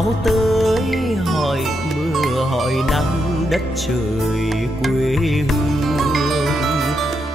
áo tới hỏi mưa, hỏi nắng, đất trời, quê hương.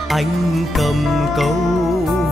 Anh cầm câu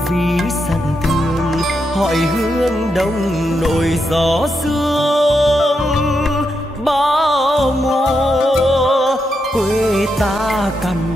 ví săn thương, hỏi hương đông nổi gió sương. Bao mùa quê ta cằn,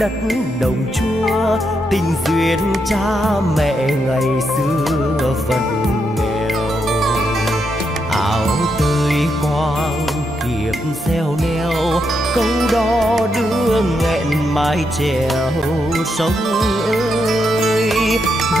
đất đồng chua, tình duyên cha mẹ ngày xưa vẫn áo tơi quang kiếp xeo neo, câu đó đưa nghẹn mái trèo sông ơi.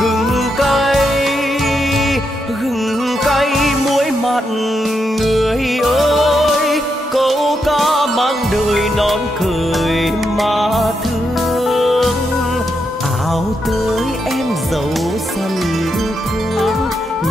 Gừng cay gừng cay muối mặn, người ơi, câu ca mang đời non cười mà thương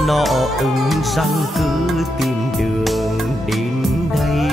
nọ ứng răng cứ tìm đường đến đây.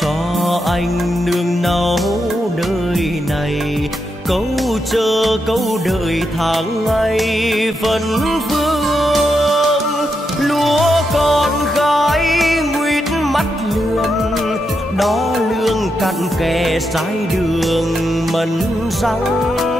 Cho anh nương náu đời này câu chờ câu đợi tháng ngày vẫn vương. Lúa con gái nguyết mắt lườm, đó lương cặn kè sai đường mần răng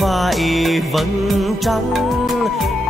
vai vải vẫn trắng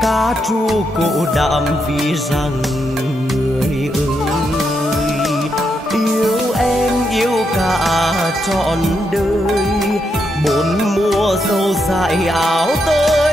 cá tru cổ đạm vì rằng người ơi, yêu em yêu cả trọn đời, bốn mùa dâu dài áo tôi.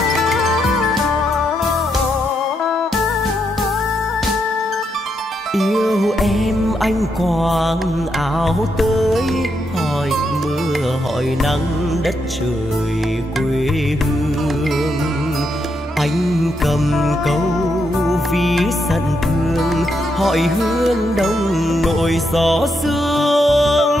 Đông nổi gió sương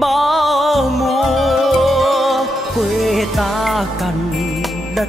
bao mùa quê ta cằn đất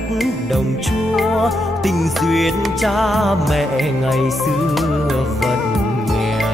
đồng chua tình duyên cha mẹ ngày xưa vẫn nghèo.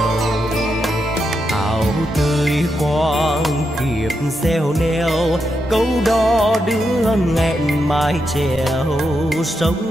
Áo tơi quang kiệp gieo neo, câu đo đưa nghẹn mái trèo sống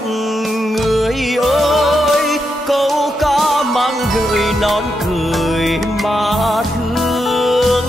muối người ơi, câu ca mang gợi nón cười mà thương.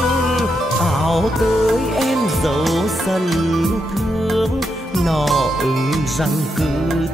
Áo tới em dấu sân thương, nọ ứng răng cứ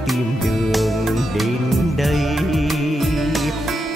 tìm đường đến đây.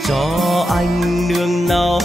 Cho anh nương náu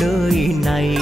nơi này,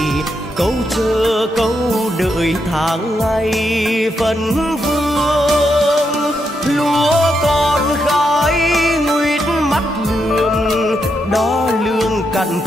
câu chờ câu đợi tháng ngày vẫn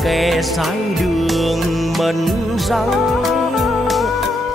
kẻ sai kè đường mình răng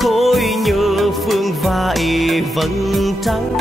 thôi nhớ phương vải vẫn trắng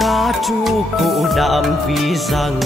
cá chu cụ đạm vì rằng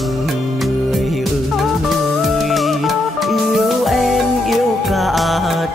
người ơi, yêu em yêu cả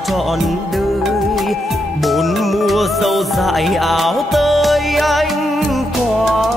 trọn đời. Bốn mùa sâu dại áo tới anh qua.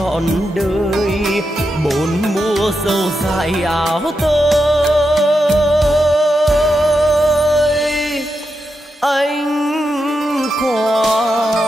Trọn đời bốn mùa sâu dài áo tôi. Anh quàng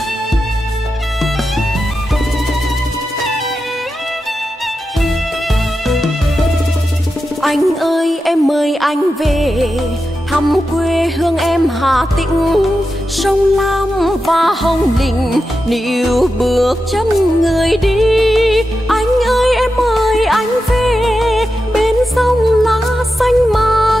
Hà Tĩnh, sông Lam và Hồng Lĩnh, níu bước chân người đi. Anh ơi, em ơi, anh về, bên sông lá xanh mát.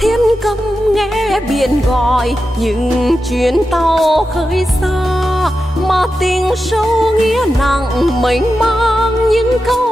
Thiên cầm nghe biển gọi, những chuyến tàu khơi xa. Mà tình sâu nghĩa nặng mênh mang, những câu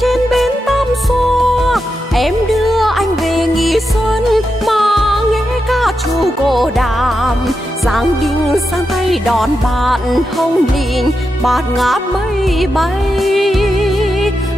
trên bến tam xoa. Em đưa anh về nghỉ xuân mà nghe ca chu cổ đàm. Giáng đinh sang tay đón bạn hồng lịnh, bạt ngát mây bay.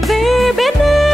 Về bên em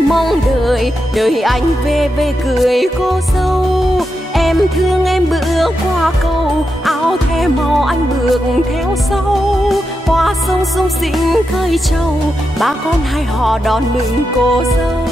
mong đợi đợi anh về về cười cô dâu. Em thương em bữa qua cầu, áo the màu anh bước theo sau. Qua sông sông xinh khơi trâu ba con hai họ đón mừng cô dâu.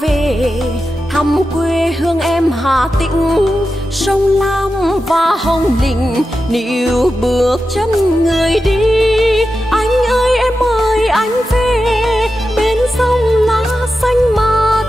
Về. Thăm quê hương em Hà Tĩnh, sông Lam và Hồng Lĩnh. Níu bước chân người đi, anh ơi em mời anh về. Bên sông lá xanh mát,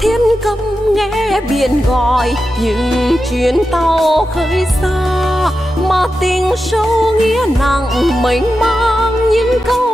thiên cầm nghe biển gọi. Những chuyến tàu khơi xa, mà tình sâu nghĩa nặng, mênh mang những câu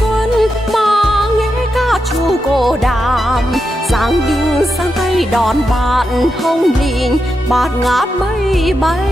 xuân mà nghe ca chu cổ đàm. Giang đinh sang tay đón bạn hồng lịnh, bạt ngát mây bay.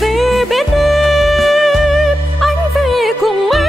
Về bên em, anh về cùng em.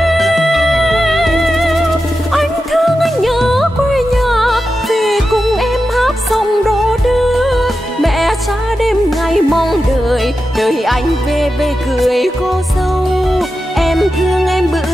Anh thương anh nhớ quê nhà, về cùng em hát sông đô đưa. Mẹ cha đêm ngày mong đợi đợi anh về về cười cô dâu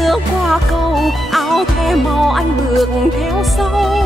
em qua cầu, áo the màu anh bước theo sau.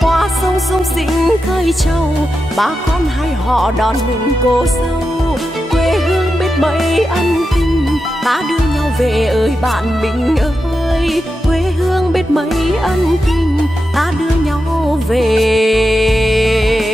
Qua sông sông xinh khơi trâu ba con hai họ đón mừng cô dâu. Quê hương biết mấy ân tình ta đưa nhau về ơi bạn mình ơi. Quê hương biết mấy ân tình ta đưa nhau về.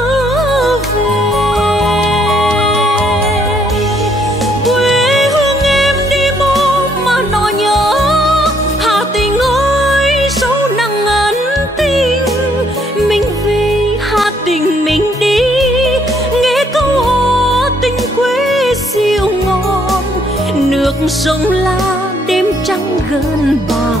sông la đêm trắng gần bạc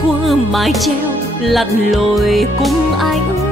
khuya mái treo lặn lội cùng anh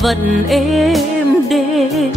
vẫn êm đêm.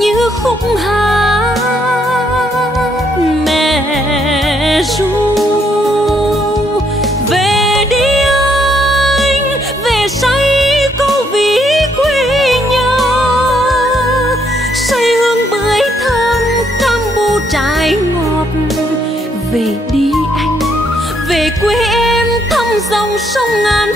Như khúc hát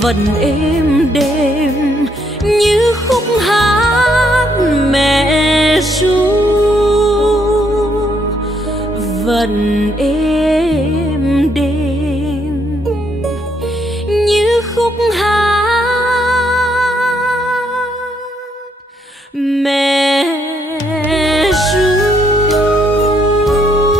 vần êm đêm như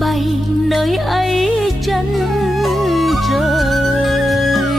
bay nơi ấy chân trời.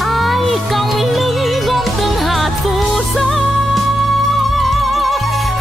Ai còng lưng gom từng hạt phù sa,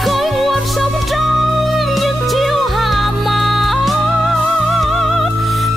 khơi nguồn sống trong những chiều hạ má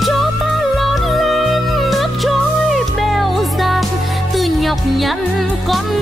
cho ta lớn lên nước trôi bèo dạt, từ nhọc nhằn con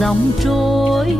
dòng trôi.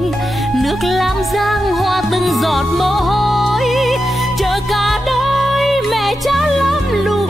Nước lam giang hoa từng giọt mồ hôi. Chờ cả đời mẹ cha lắm lũ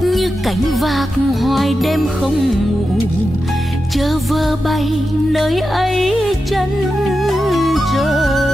như cánh vạc hoài đêm không ngủ. Chờ vơ bay nơi ấy chân trời.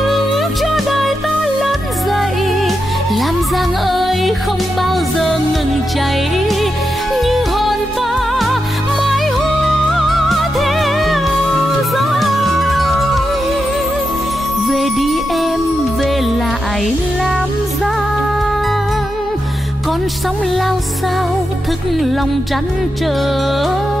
lòng trăn trở.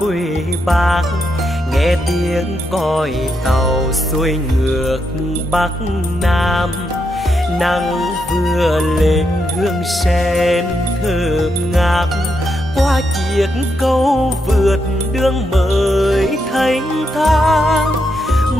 Quê bác nghe tiếng còi tàu xuôi ngược bắc nam. Nắng vừa lên hương sen thơm ngát, qua chiếc câu vượt đường mới thanh thang.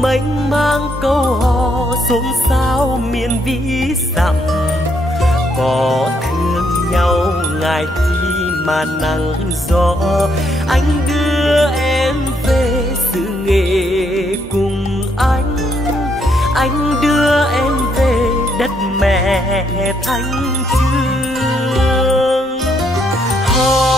Mênh mang câu hò xôn xao miền vĩ dặm có thương nhau ngài chi mà nắng gió. Anh đưa mẹ thanh chương hỏi,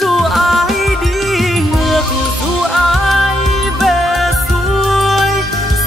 dù ai đi ngược, dù ai về xuôi,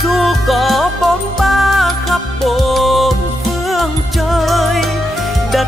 dù có bốn ba khắp bốn phương trời, đất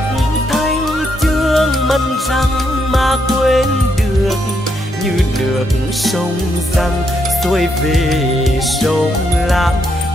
thanh chương mân răng mà quên được, như nước sông răng xuôi về sông lam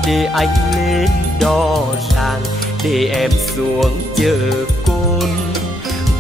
để anh lên đò ràng, để em xuống chợ côn.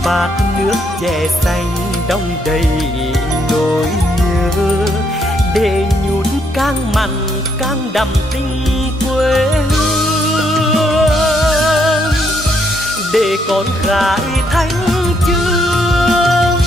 Bát nước chè xanh đong đầy nỗi nhớ, để nhún càng mặn càng đậm tình quê hương. Để con gái thanh chương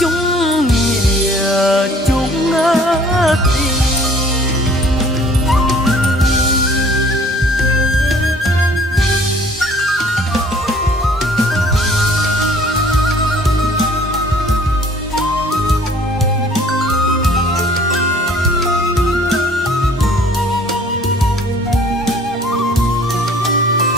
chúng nghĩa chúng tình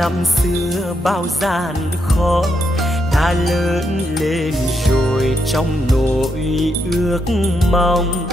năm xưa bao gian khó, đã lớn lên rồi trong nỗi ước mong.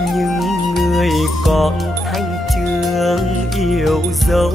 Những người con thanh trường yêu dấu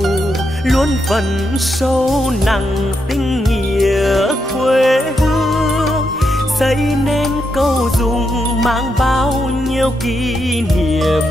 luôn vẫn sâu nặng tình nghĩa quê hương. Xây nên câu dùng mang bao nhiêu kỷ niệm,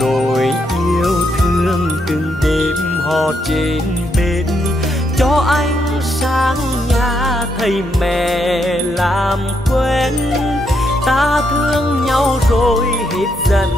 nỗi yêu thương từng đêm hò trên cho anh sang nhà thầy mẹ làm quen. Ta thương nhau rồi hết dần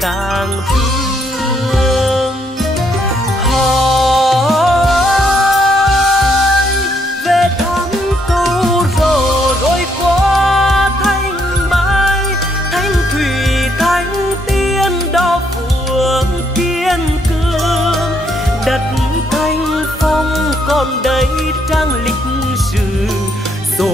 càng thương. Hỏi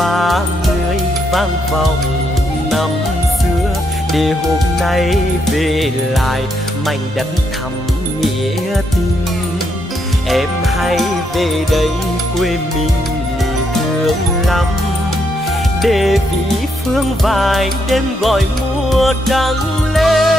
ba mươi vang vọng năm xưa. Để hôm nay về lại, mảnh đất thắm nghĩa tình. Em hãy về đây quê mình thương lắm để vị phương vài đêm gọi mùa trắng lên.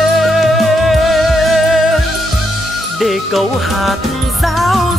Để câu hạt giáo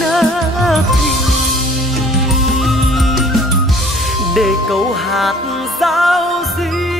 nên tình để câu hát giao duyên.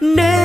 Nên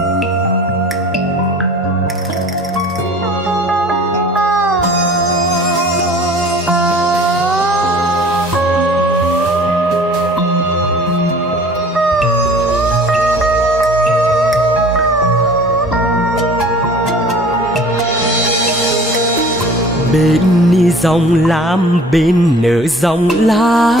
dòng lam bên nở dòng lá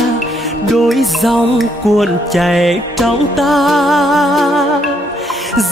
đôi dòng cuộn chảy trong ta.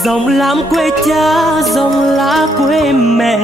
Dòng lam quê cha, dòng lá quê mẹ,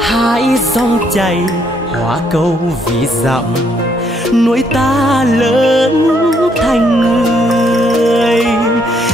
hai dòng chảy hóa câu vì dặm nuôi ta lớn thành người.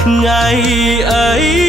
Ngày ấy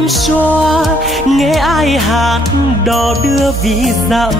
bên xoa nghe ai hát, đò đưa vì dặm.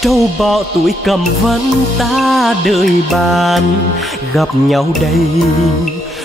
Trâu bọ tuổi cầm vẫn ta đời bàn, gặp nhau đây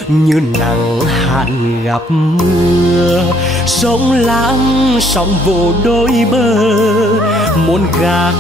như nắng hạn gặp mưa. Sông lãng sóng vỗ đôi bờ muốn gạt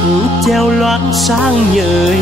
treo loạn sang nhời.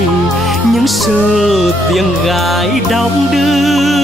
Những sơ tiếng gái đong đưa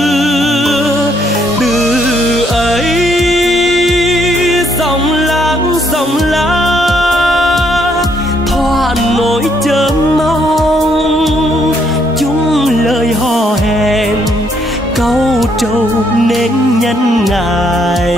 trâu nên nhân ngài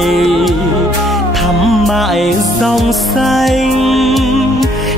thăm mãi dòng xanh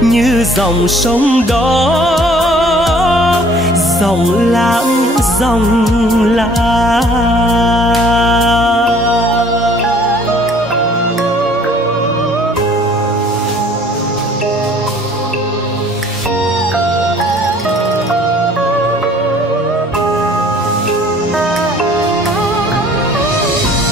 như dòng sông đó. Dòng lãng dòng lãng.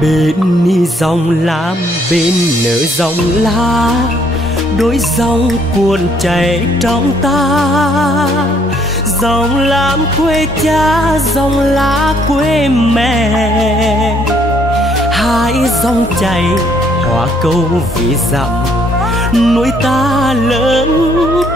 Bên ni dòng lam bên nở dòng lá. Đôi dòng cuồn chảy trong ta. Dòng lam quê cha, dòng lá quê mẹ. Hai dòng chảy, hóa câu vì dặm. Nuôi ta lớn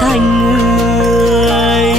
thành người.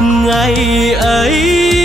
Ngày ấy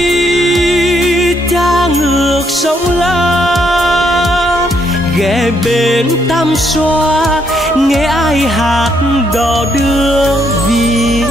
bên tam xoa, nghe ai hát đò đưa vì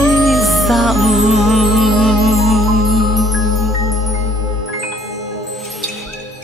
dặm.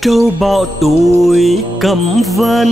Trâu bọ tuổi cầm vân,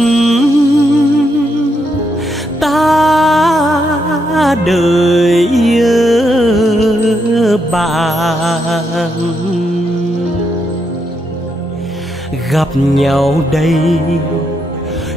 ta đời bạn. Gặp nhau đây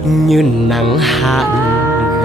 như nắng hạn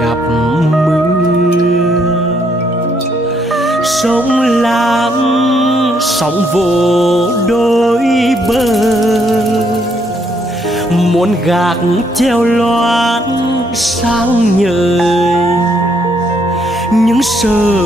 gặp mưa. Sông lam, sóng vỗ đôi bờ. Muốn gạt treo loan sang nhời. Những sợ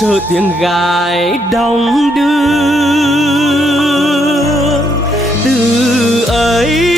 sợ tiếng gái đong đưa. Từ ấy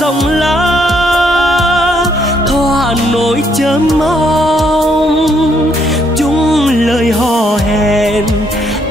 dòng lá thoa nỗi chớ mong. Chung lời hò hẹn,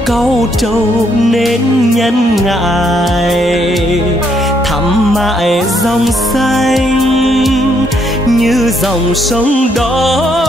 câu trầu nên nhân ngại. Thắm mãi dòng xanh như dòng sông đó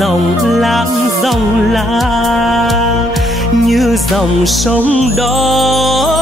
dòng lãng dòng lá như dòng sông đó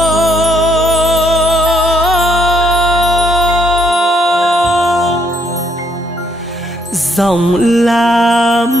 dòng lam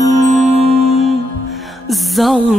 dòng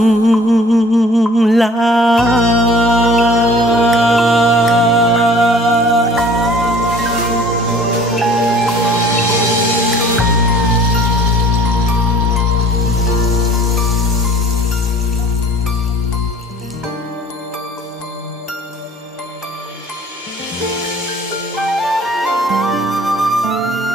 lam.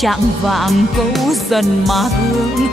trạng vạng câu dần mà thương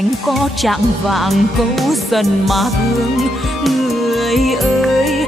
cánh có trạng vàng câu dần mà hương. Người ơi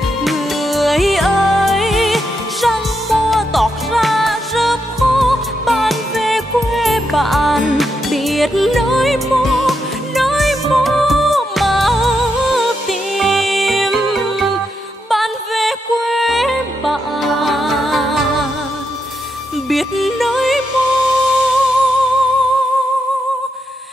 người ơi, răng mua tọt ra rơm khô bạn về quê bạn biệt nơi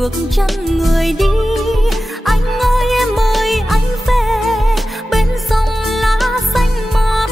bước chân người đi. Anh ơi, em ơi, anh về. Bên sông lá xanh mát,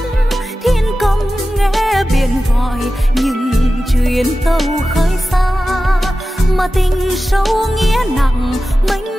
thiên công nghe biển gọi nhưng chuyến tàu khơi xa. Mà tình sâu nghĩa nặng, mênh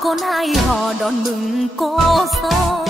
con hai họ đón mừng cô sao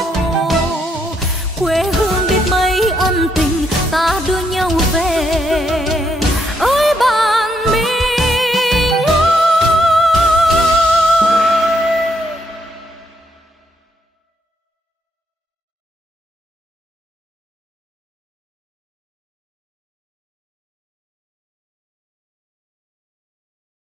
quê hương biết mấy ân tình ta đưa nhau về.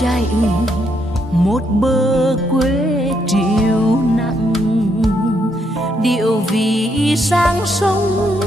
chạy một bờ quê triều nặng. Điệu vì sang sông,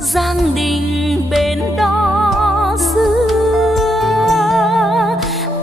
giang đình bên đó xưa.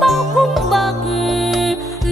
Bao cung bậc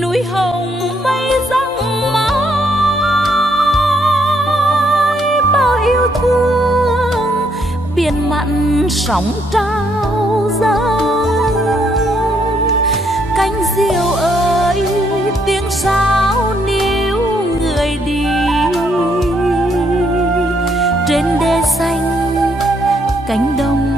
núi hồng mây răng mãi. Bao yêu thương, biển mặn sóng trăng.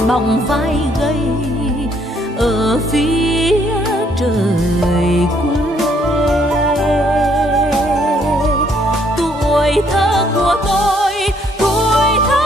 Cát bóng vai gầy ở phía trời quê. Tuổi thơ của tôi, tuổi thơ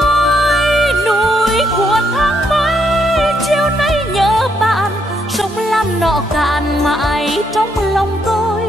ơi, núi của tháng mấy chiều nay nhớ bạn, sông lam nọ cạn mãi trong lòng tôi.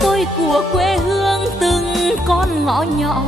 Tôi của quê hương từng con ngõ nhỏ,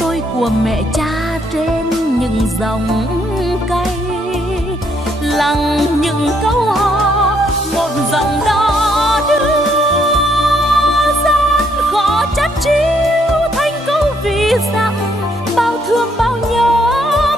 tôi của mẹ cha trên những dòng cây, lặng những câu hò, một dòng đó đưa gian khó chất chiếu thành câu vì rằng bao thương bao nhớ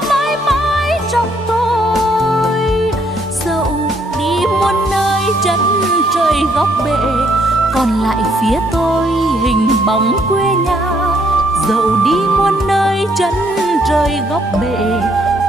mãi mãi trong tôi. Dẫu đi muôn nơi chân trời góc bể, còn lại phía tôi hình bóng quê nhà. Dẫu đi muôn nơi chân rơi góc bể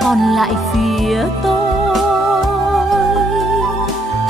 còn lại phía tôi.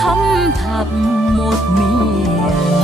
Thăm thẳm một miền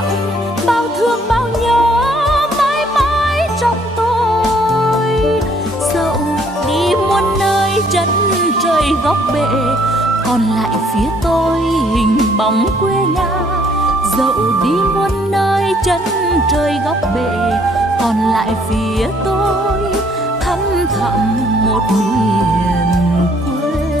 thăm thẳm một miền quê.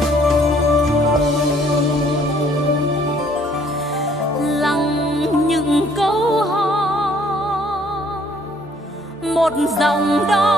Lặng những câu hò một dòng đó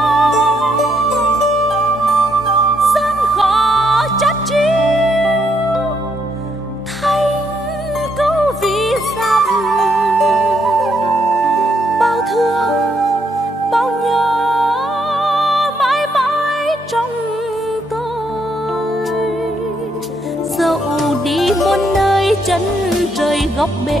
góc bệ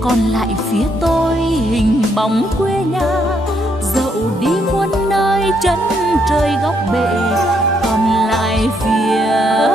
còn lại phía tôi hình bóng quê nhà, dẫu đi muôn nơi chân trời góc bệ còn lại phía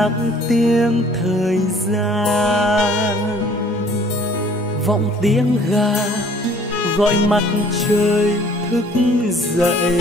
lặng tiếng thời gian. Vọng tiếng gà gọi mặt trời thức dậy.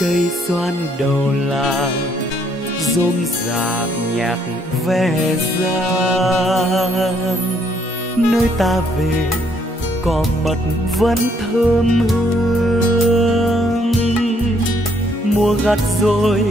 Cây xoan đầu làng rôm rạc nhạc ve gian. Nơi ta về, cỏ mật vẫn thơm hương. Mùa gặt rồi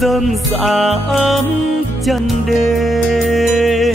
rơm dạ ấm chân đê.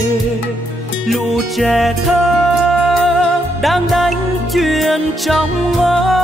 Lũ trẻ thơ đang đánh chuyện trong ngõ.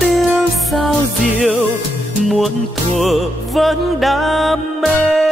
Tiếng sao diệu muộn thuở vẫn đam mê.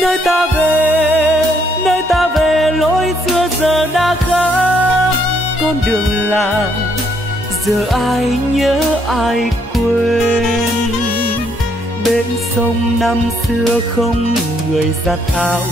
Nơi ta về, nơi ta về, lối xưa giờ đã khác. Con đường làng, giờ ai nhớ ai quên. Bên sông năm xưa không người giặt áo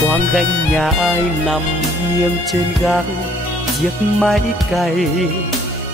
quang gánh nhà ai nằm nghiêng trên gác. Chiếc máy cày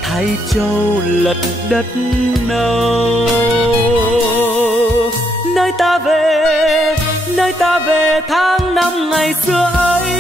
thay châu lật đất nâu. Nơi ta về, nơi ta về tháng năm ngày xưa ấy,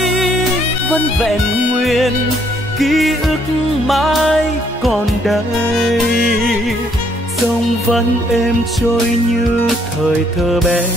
vẫn vẹn nguyên ký ức mãi còn đây sông vẫn êm trôi như thời thơ bé.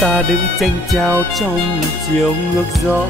Ta đứng tranh trao trong chiều ngược gió,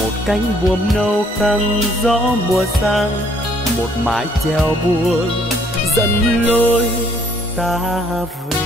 một cánh buồm nâu căng gió mùa sang, một mái chèo buồn dẫn lối ta về.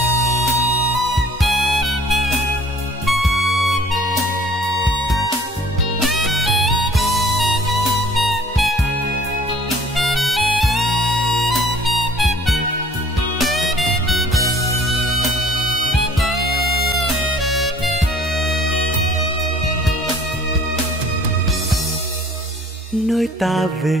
Ta về,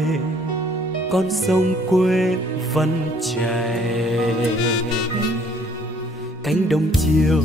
con sông quê vẫn chảy. Cánh đồng chiều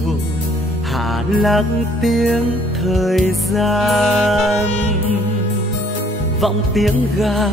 hạ lắng tiếng thời gian. Vọng tiếng gà,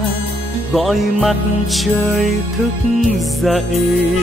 gọi mặt trời thức dậy.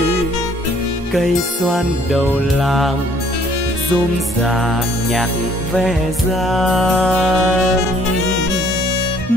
Cây xoan đầu làng, rôm rà nhạc ve gian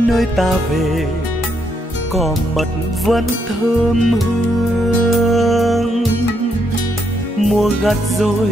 nơi ta về cỏ mật vẫn thơm hương. Mùa gặt rồi,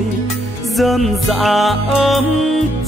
rơm dạ ấm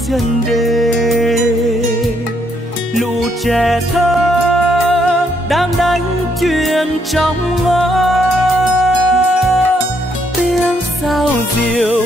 chân đê. Lũ trẻ thơ đang đánh chuyện trong ngõ. Tiếng sao diều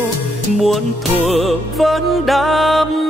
muộn thuở vẫn đam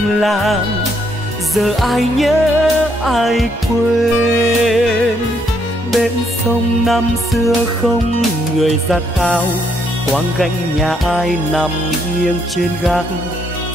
trong làng, giờ ai nhớ, ai quên? Bên sông năm xưa không người giặt áo, quang gánh nhà ai nằm nghiêng trên gác?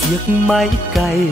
Chiếc máy cày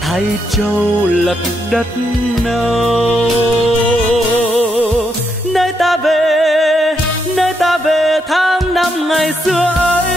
thay châu lật đất nâu. Nơi ta về, nơi ta về tháng năm ngày xưa ấy,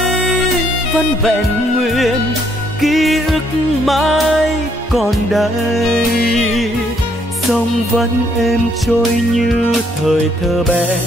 vẫn vẹn nguyên ký ức mãi còn đây. Sông vẫn êm trôi như thời thơ bé.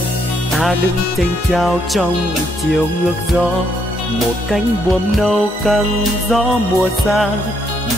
Ta đứng tranh trao trong chiều ngược gió. Một cánh buồm nâu căng gió mùa sang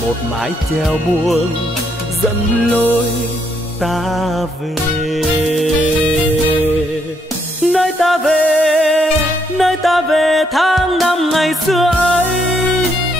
một mái chèo buông dẫn lối ta về. Nơi ta về, nơi ta về tháng năm ngày xưa ấy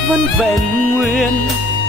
vẫn vẹn nguyên,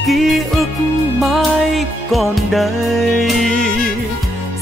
ký ức mãi còn đây.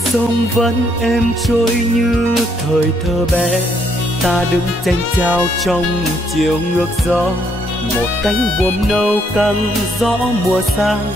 Sông vẫn êm trôi như thời thơ bé, ta đứng tranh trao trong chiều ngược gió. Một cánh buồm nâu căng gió mùa sang,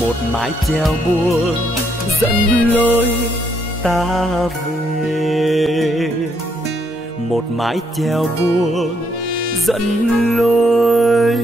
một mái chèo buồn dẫn lối ta về. Một mái chèo buồn dẫn lối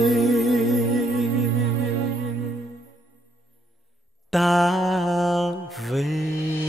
ta về.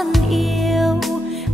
thân yêu,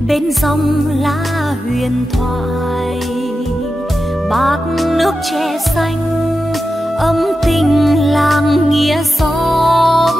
bên dòng lá huyền thoại. Bát nước tre xanh, ấm tình làng nghĩa xóm.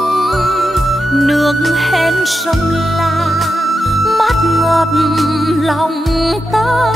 Nước hén sông la mắt ngọt lòng ta.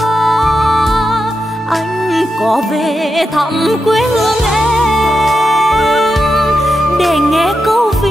Anh có về thăm quê hương em, để nghe câu ví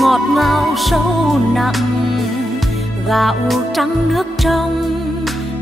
ngọt ngào sâu nặng gạo trắng nước trong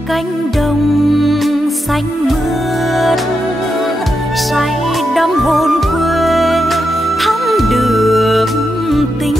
cánh đồng xanh mướt, say đắm hồn quê thắm đường tình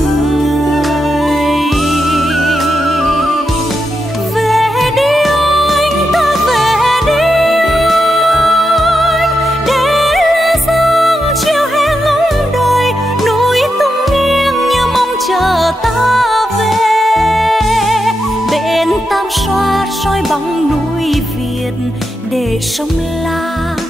sông la.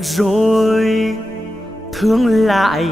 rồi thương lại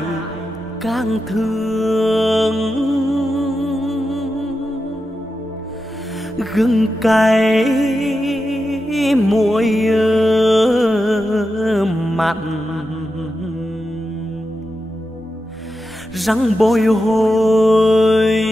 càng thương. Gừng cay môi mặn răng bôi hôi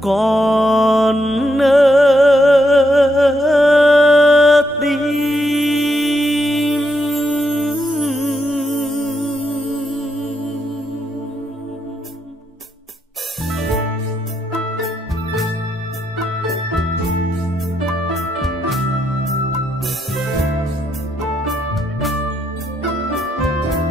con ơi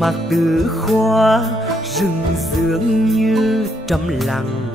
mặc từ khoa, rừng dưỡng như trầm lặng,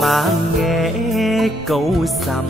mà nghe câu sầm,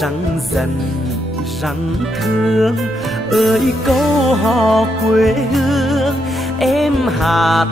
răng dần, răng thương. Ơi câu hò quê hương, em hạt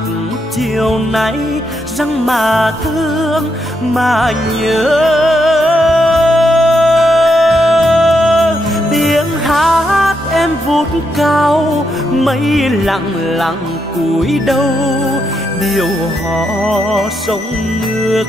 chiều nay răng mà thương, mà nhớ vút cao mây lặng lặng cúi đầu. Điều họ sông nước,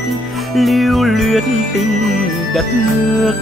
lưu luyến tình đất nước,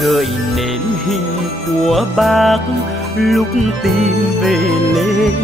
gợi nên hình của bác lúc tìm về lên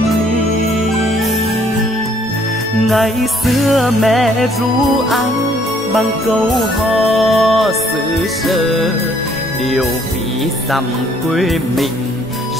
ngày xưa mẹ ru anh bằng câu hò xứ sở, điều vì dằm quê mình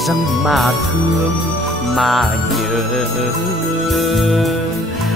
rằng mà thương, mà nhớ.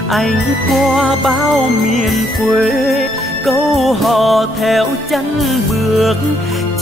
Anh qua bao miền quê, câu hò theo chân bước.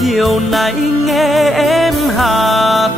Chiều nay nghe em hát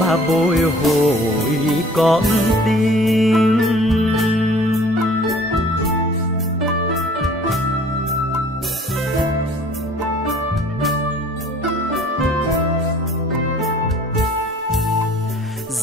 mà bồi hồi con tim.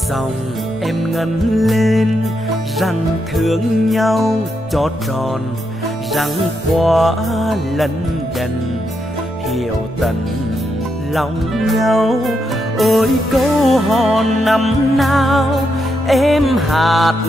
Dòng em ngân lên, rằng thương nhau cho tròn, rằng qua lần dần hiểu tận lòng nhau. Ôi câu hò năm nào, em hạt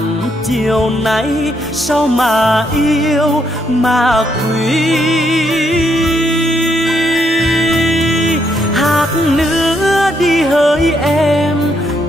chiều nay, sao mà yêu mà quý? Hạt nữa đi hỡi em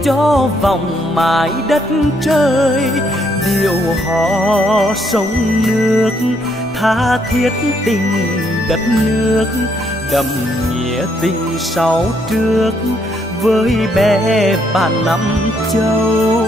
cho vòng mãi đất trời. Điều họ sông nước, tha thiết tình đất nước đậm nghĩa tình sau trước với bé bà năm châu.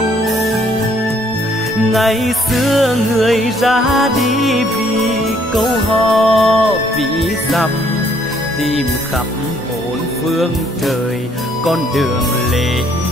Ngày xưa người ra đi vì câu hò, vì dặm tìm khắp hồn phương trời con đường lệ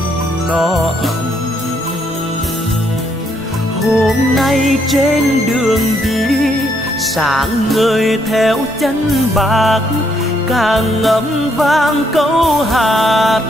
no ấm hôm nay trên đường đi, sáng người theo chân bạc, càng ngấm vang câu hạt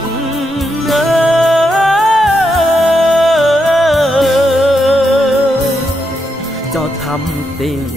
cho thăm tình.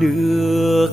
Nước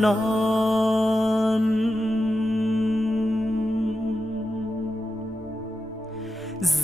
non.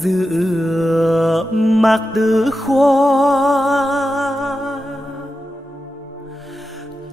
Giữa mạc tử khoa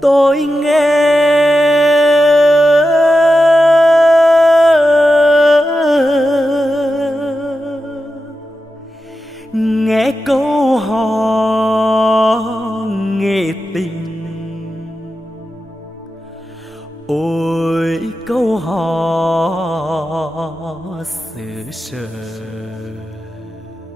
tôi nghe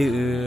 thắm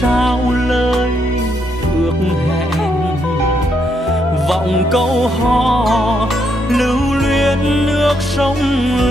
trao lời ước hẹn. Vọng câu hò, lưu luyến nước sông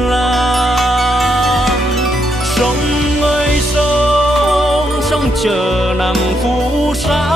làng sông ơi, sông sông chờ nằm phù sa.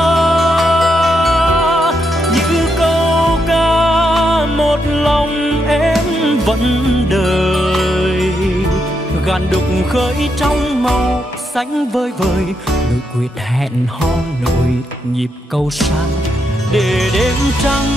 Như câu ca một lòng em vẫn đời. Gàn đục khơi trong màu xanh vơi vời. Nỗi quyết hẹn hò nổi nhịp câu sáng để đêm trăng,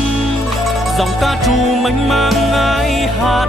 dòng ca trù mênh mang ai hát.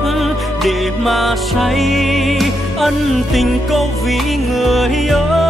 Để mà say ân tình câu ví người ơi.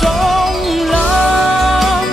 Sông lam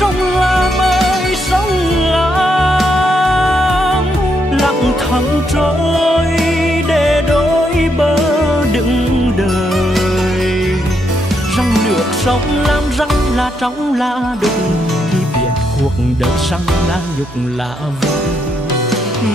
sông lam ơi, sông lam. Lặng thầm trôi để đôi bờ sống làm sông lam trống là trong là đừng cuộc đời sang là nhục là vui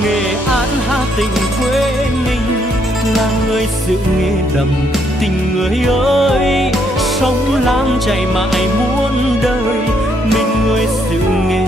nghệ an hà tình quê mình là người sự nghề đầm tình người ơi. Sống lam chảy mãi muôn đời, mình người sự nghề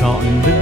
trọn đời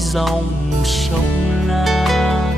dòng sông la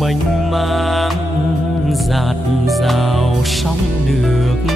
mênh mang giạt rào sóng nước.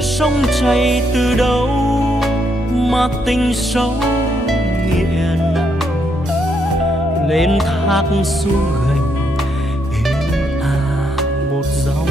Sông chảy từ đâu mà tình sâu nghĩa nặng. Lên thác xuống gành êm à một dòng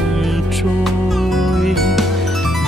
trôi.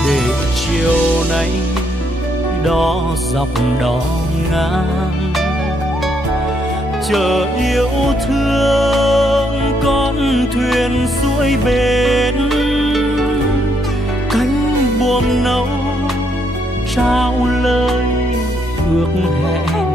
Để chiều nay đó dọc đó ngang. Chờ yêu thương con thuyền xuôi bến. Cánh buồm nâu trao lời ước hẹn.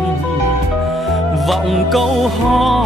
Vọng câu hò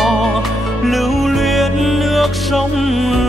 lưu luyến nước sông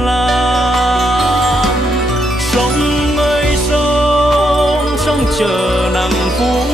lam. Sông ơi sông sông chờ nắng phù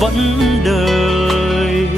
vẫn đời.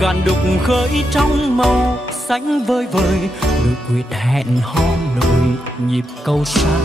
Gàn đục khơi trong màu xanh vơi vời nỗi quyết hẹn hò nổi nhịp câu xa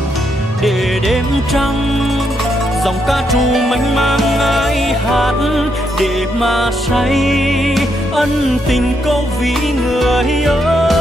để đêm trăng, dòng ca trù mênh mang ai hát để mà say. Ân tình câu ví người ơi.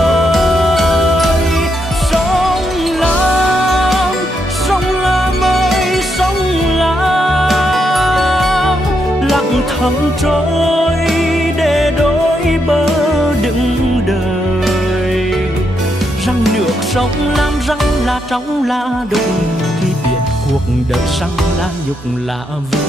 Lặng trôi để đôi bờ đựng đời. Răng nước sông lam, răng là trong là đục cuộc đời sang là nhục là vui.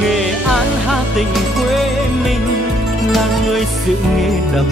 Nghệ an hà tình quê mình là người sự nghề đầm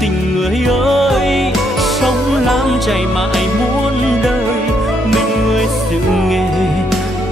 tình người ơi. Sống lam chảy mãi muôn đời, mình người sự nghề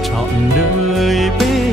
trọn đời bên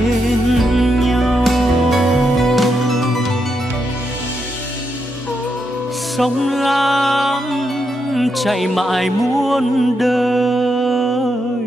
sống lam chảy mãi muôn đời.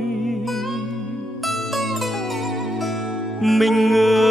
Mình người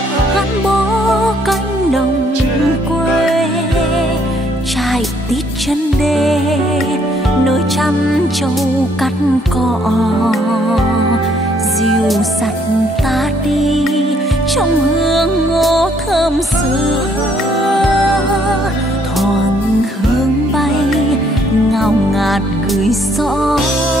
người xót